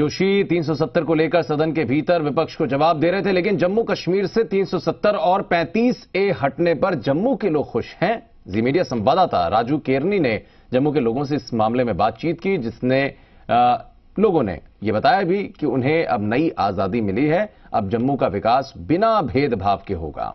जोशी 370 को लेकर सदन के भीतर विपक्ष को जवाब दे रहे थे लेकिन जम्मू कश्मीर से 370 और 35 ए हटने पर जम्मू के लोग खुश हैं। जी मीडिया संवाददाता राजू केरनी ने जम्मू के लोगों से इस मामले में बातचीत की जिसने आ, लोगों ने यह बताया भी कि उन्हें अब नई आज़ादी मिली है। अब जम्मू का विकास बिना भेदभाव के होगा।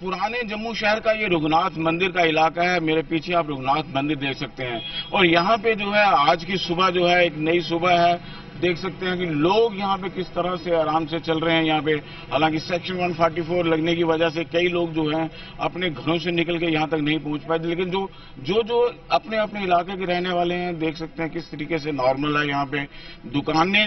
पुराने जम्मू शहर का ये रघुनाथ मंदिर का इलाका है, मेरे पीछे आप रघुनाथ मंदिर देख सकते हैं। और यहाँ पे जो है, आज की सुबह जो है, एक नई सुबह है। देख सकते हैं कि लोग यहाँ पे किस तरह से आराम से चल रहे हैं यहाँ पे। हालाँकि सेक्शन 144 लगने की वजह से कई लोग जो हैं, अपने घरों से निकल के यहाँ तक नहीं पहुँच पाए लेकिन जो जो जो अपने अपने इलाके के रहने वाले हैं, देख सकते हैं किस तरीके से नॉर्मल है यहाँ पे। दुकानें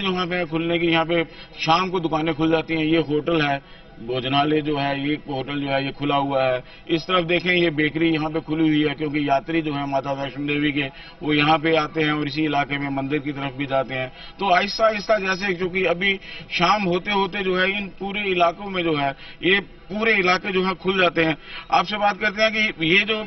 जो पे खुलने की, यहाँ पे शाम को दुकानें खुल जाती हैं। ये होटल है भोजनालय जो है ये होटल जो है, ये खुला हुआ है। इस तरफ़ देखें, ये बेकरी यहाँ पे खुली हुई है, क्योंकि यात्री जो है माता वैष्णो देवी के, वो यहाँ पे आते हैं और इसी इलाके में मंदिर की तरफ़ भी जाते हैं। तो आहिस्ता आहिस्ता जैसे क्योंकि अभी शाम होते होते जो है, इन पूरे इलाकों में जो है, ये पूरे इलाके जो है खुल जाते हैं। आपसे बात करते हैं कि ये जो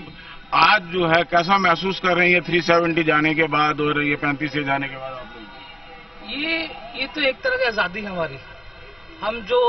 आज जो है, कैसा महसूस कर रहे हैं थ्री सेवेंटी जाने के बाद और ये पैंतीस से जाने के बाद आप ये ये तो एक तरह की आज़ादी है हमारी। हम जो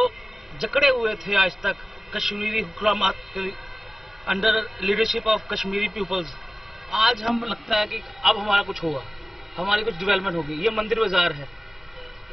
जकड़े हुए थे आज तक कश्मीरी हुक्रामात के under leadership of Kashmiri peoples आज हम लगता है कि अब हमारा कुछ होगा, हमारी कुछ डेवलपमेंट होगी। ये मंदिर बाज़ार है।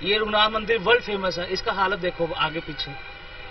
ये रघुनाथ मंदिर वर्ल्ड फ़ेमस है। इसका हालत देखो आगे पीछे।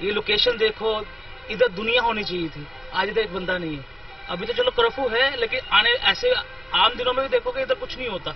ये लोकेशन देखो, इधर दुनिया होनी चाहिए थी। आज इधर एक बंदा नहीं है। अभी तो चलो कर्फ्यू है, लेकिन आने ऐसे आम दिनों में भी देखोगे इधर कुछ नहीं होता।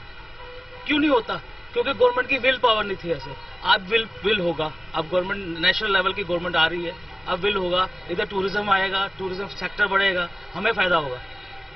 क्यों नहीं होता? क्योंकि गवर्नमेंट की विल पावर नहीं थी ऐसे। अब विल विल होगा। अब गवर्नमेंट नेशनल लेवल की गवर्नमेंट आ रही है। अब विल होगा। इधर टूरिज़्म आएगा टूरिज़्म सेक्टर बढ़ेगा। हमें फ़ायदा होगा।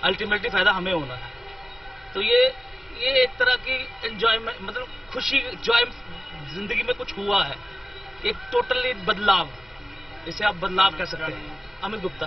अल्टीमेटली फ़ायदा हमें होना है। तो ये ये एक तरह की एंजॉयमेंट मतलब खुशी जॉय ज़िंदगी में कुछ हुआ है। एक टोटली बदलाव। इसे आप बदलाव कह सकते हैं। अमित गुप्ता।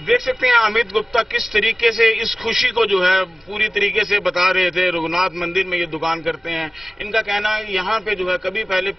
देख सकते हैं अमित गुप्ता किस तरीके से इस खुशी को जो है पूरी तरीके से बता रहे थे। रघुनाथ मंदिर में ये दुकान करते हैं। इनका कहना है यहाँ पे जो है कभी पहले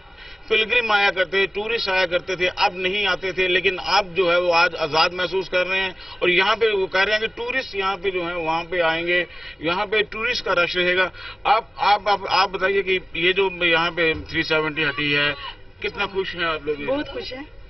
पिलग्रिम आया करते थे टूरिस्ट आया करते थे अब नहीं आते थे लेकिन अब जो है वो आज आज़ाद महसूस कर रहे हैं। और यहाँ पे वो कह रहे हैं कि टूरिस्ट यहाँ पे जो है वहाँ पे आएँगे। यहाँ पे टूरिस्ट का रश रहेगा। आप आप आप, आप बताइए कि ये जो यहाँ पे 370 हटी है कितना खुश हैं आप लोग बहुत खुश है।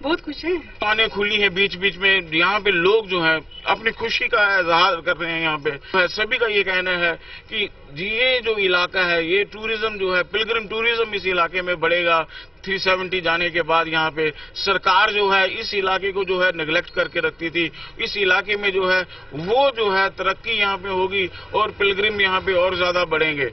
बहुत खुश है। दुकानें खुली हैं बीच बीच में। यहाँ पे लोग जो हैं, अपनी खुशी का इजहार कर रहे हैं यहाँ पे। सभी का ये कहना है कि ये जो इलाका है, ये टूरिज़्म जो है पिलग्रिम टूरिज़्म इस इलाके में बढ़ेगा। 370 जाने के बाद यहाँ पे सरकार जो है, इस इलाके को जो है निगलेक्ट करके रखती थी। इस इलाके में जो है, वो जो है, तरक्की यहाँ पे होगी और पिलग्रिम यहाँ पे और ज़्यादा बढ़ेंगे।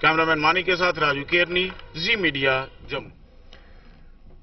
कैमरामैन मानी के साथ राजू केरनी जी मीडिया जम्मू।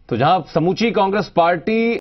तो जहाँ समूची कांग्रेस पार्टी